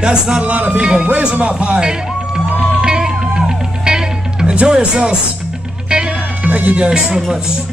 That's not a lot of people. Raise them up high. Enjoy yourselves. Thank you guys so much.